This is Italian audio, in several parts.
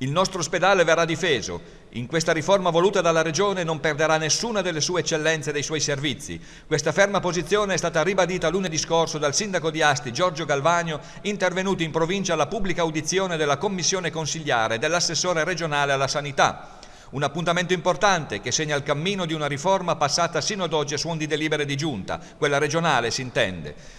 Il nostro ospedale verrà difeso. In questa riforma voluta dalla Regione non perderà nessuna delle sue eccellenze e dei suoi servizi. Questa ferma posizione è stata ribadita lunedì scorso dal sindaco di Asti, Giorgio Galvagno, intervenuto in provincia alla pubblica audizione della commissione consigliare dell'assessore regionale alla sanità. Un appuntamento importante che segna il cammino di una riforma passata sino ad oggi a suon di delibere di giunta, quella regionale si intende.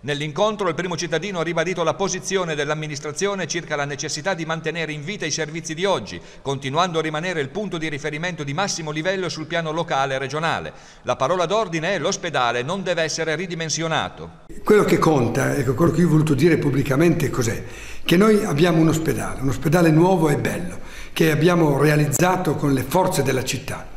Nell'incontro il primo cittadino ha ribadito la posizione dell'amministrazione circa la necessità di mantenere in vita i servizi di oggi, continuando a rimanere il punto di riferimento di massimo livello sul piano locale e regionale. La parola d'ordine è l'ospedale non deve essere ridimensionato. Quello che conta, ecco, quello che io ho voluto dire pubblicamente cos'è? Che noi abbiamo un ospedale, un ospedale nuovo e bello, che abbiamo realizzato con le forze della città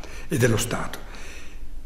e dello Stato.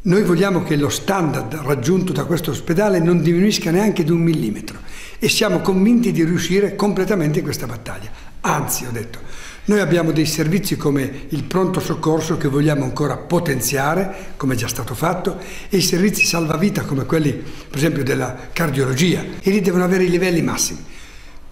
Noi vogliamo che lo standard raggiunto da questo ospedale non diminuisca neanche di un millimetro e siamo convinti di riuscire completamente in questa battaglia. Anzi, ho detto, noi abbiamo dei servizi come il pronto soccorso che vogliamo ancora potenziare, come è già stato fatto, e i servizi salvavita come quelli, per esempio, della cardiologia, e lì devono avere i livelli massimi.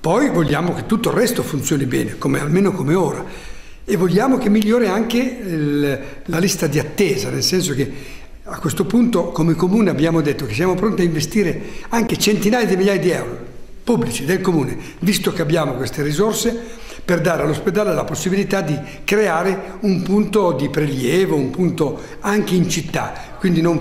Poi vogliamo che tutto il resto funzioni bene, come, almeno come ora, e vogliamo che migliori anche il, la lista di attesa, nel senso che a questo punto come comune abbiamo detto che siamo pronti a investire anche centinaia di migliaia di euro pubblici del comune, visto che abbiamo queste risorse, per dare all'ospedale la possibilità di creare un punto di prelievo, un punto anche in città, quindi non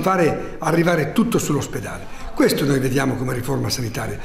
fare arrivare tutto sull'ospedale. Questo noi vediamo come riforma sanitaria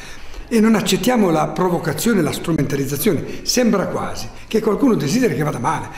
e non accettiamo la provocazione, la strumentalizzazione. Sembra quasi che qualcuno desideri che vada male.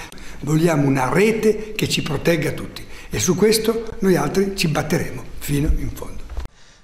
Vogliamo una rete che ci protegga tutti e su questo noi altri ci batteremo fino in fondo.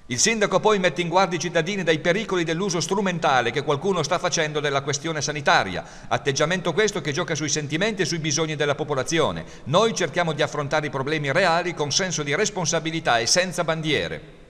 Il sindaco poi mette in guardia i cittadini dai pericoli dell'uso strumentale che qualcuno sta facendo della questione sanitaria, atteggiamento questo che gioca sui sentimenti e sui bisogni della popolazione. Noi cerchiamo di affrontare i problemi reali con senso di responsabilità e senza bandiere.